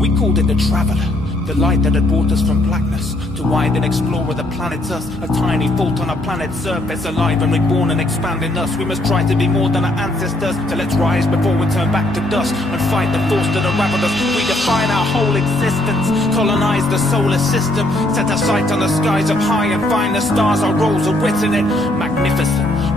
We called it the Traveler. The light that had brought us from blackness to wide and explore the planet's us, A tiny fault on our planet's surface, alive and reborn and expanding us. We must try to be more than our ancestors. So let's rise before we turn back to dust and fight the force that unraveled us. We define our whole existence, colonize the solar system, set our sight on the skies up high and find the stars. Our roles are written in magnificent,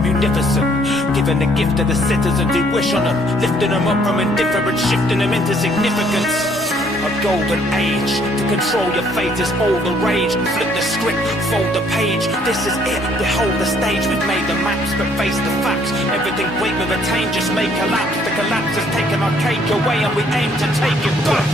munificent, giving the gift to the citizens who wish on them, lifting them up from indifference, shifting them into significance. A golden age to control your fate is all the rage. Flip the script, fold the page. This is it. Behold the stage. We've made the maps, but face the facts. Everything great we've attained just may collapse. The collapse has taken our cake away, and we aim to take it back.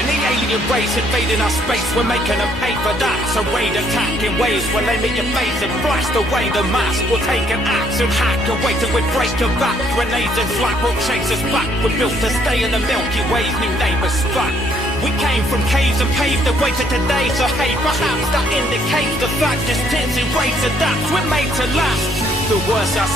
Any alien race invading our space, we're making them pay for that. So raid attack in waves will aim at your face and blast away the mask. We'll take an axe and hack away till we break your back. Grenades and flak will chase us back. We're built to stay in the Milky Way's new name is Spac. We came from caves and paved the way to today, so hey, perhaps that indicates the fact distance erase adapts, we're made to last. The worse our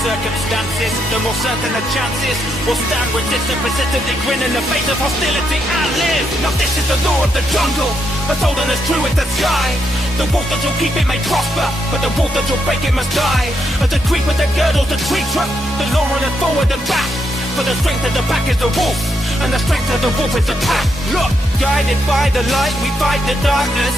circumstances, the more certain the chances. We'll stand resistant, persistently grin in the face of hostility and live. Now this is the law of the jungle, as old and as true as the sky. The wolf that you'll keep it may prosper, but the wolf that you'll break it must die. As the creeper that girdles the tree trunk, the law running forward and back. For the strength of the back is the wolf, and the strength of the wolf is pack. Look, guided by the light, we fight the darkness.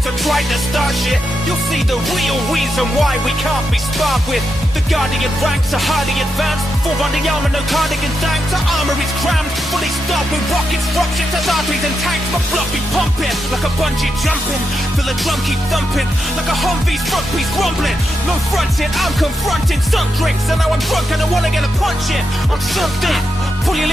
So try to start shit, you'll see the real reason why we can't be sparked with. The Guardian ranks are highly advanced, full body armor, no cardigan tanks. Our armory's crammed, fully stocked with rockets, rockets, as arteries and tanks. My blood be pumping like a bungee jumping. Feel the drum keep thumping like a Humvee's front piece grumbling. No fronting, I'm confronting some drinks, and now I'm drunk and I wanna get a punch in on something. Pull your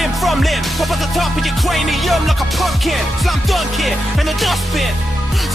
limb from limb, up at the top of your cranium like a pumpkin. Slam dunk here in the dustbin.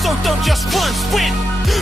So don't just run, sprint.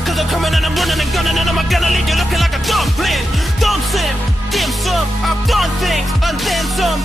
Cause I'm coming and I'm running and gunning and I'm gonna leave you looking like a dumpling. Dump sim, dim sum, I've done things and then some.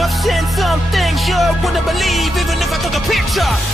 I've seen some things you wouldn't believe even if I took a picture.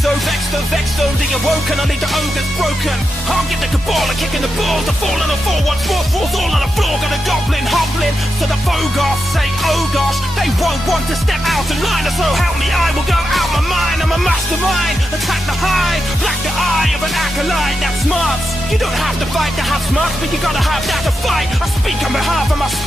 The exo, vex, the vex zone, the awoken, I leave the ogres broken. I'll get the cabal, I'm kicking the balls, the fall on fall, once more, falls all on the floor, got a goblin humbling. So the Fogoths say, oh gosh, they won't want to step out of line, so help me, I will go out my mind. I'm a mastermind, attack the high, black the eye of an acolyte that smarts. You don't have to fight to have smarts, but you gotta have that to fight. I speak on behalf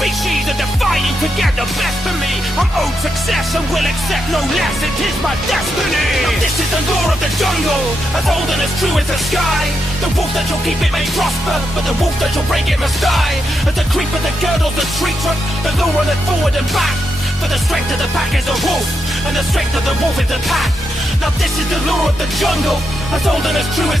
species and defying to get the best of me. I'm owed success and will accept no less. It is my destiny. Now this is the law of the jungle, as old and as true as the sky. The wolf that you'll keep it may prosper, but the wolf that you'll break it must die. As the creeper that girdles the tree trunk, the law runneth forward and back. For the strength of the pack is a wolf, and the strength of the wolf is the pack. Now this is the law of the jungle, as old and as true as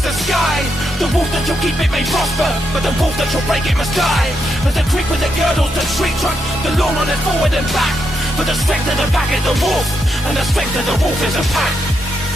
the sky. The wolf that you'll keep it may prosper, but the wolf that you'll break it must die. As the creek with the girdles the tree trunk, the law runneth forward and back. For the strength of the pack is the wolf, and the strength of the wolf is a pack.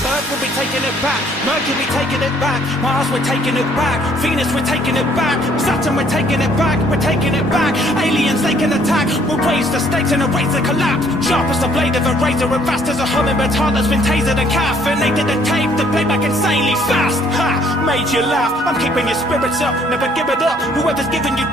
Earth will be taking it back, Mercury taking it back, Mars we're taking it back, Venus we're taking it back, Saturn we're taking it back, we're taking it back, aliens they can attack, we'll raise the stakes and erase the collapse, sharp as the blade of a razor and fast as a hummingbird's heart that's been tasered and caffeinated and taped. To play back insanely fast. Ha! Made you laugh, I'm keeping your spirits up, never give it up, whoever's giving you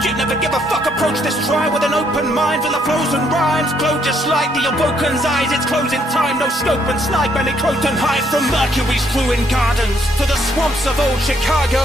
try with an open mind, for the and rhymes, glow just like the awoken's eyes, it's closing time, no scope and snipe and Croton high from Mercury's ruined gardens to the swamps of old Chicago.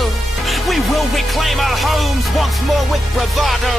We will reclaim our homes once more with bravado.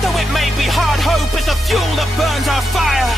Though it may be hard, hope is the fuel that burns our fire.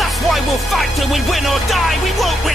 That's why we'll fight till we win or die, we won't.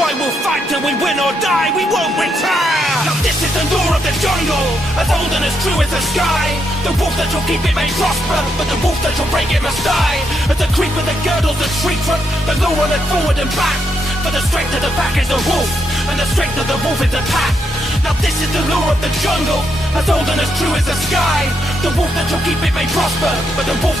We'll fight till we win or die, we won't retire. Now this is the law of the jungle, as old and as true as the sky. The wolf that you'll keep it may prosper, but the wolf that you'll break it must die. As the creeper that girdles the tree trunk, the law runneth forward and back. For the strength of the pack is the wolf, and the strength of the wolf is the pack. Now this is the law of the jungle, as old and as true as the sky. The wolf that you'll keep it may prosper, but the wolf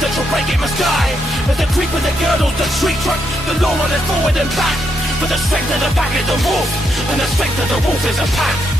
that you'll break it must die. As the creeper that girdles the tree trunk, the law runneth forward and back. For the strength of the pack is the wolf, and the strength of the wolf is a pack.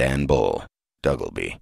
Dan Bull, Duggleby.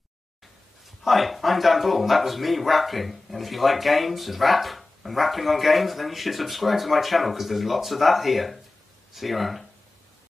Hi, I'm Dan Bull, and that was me rapping. And if you like games and rap and rapping on games, then you should subscribe to my channel because there's lots of that here. See you around.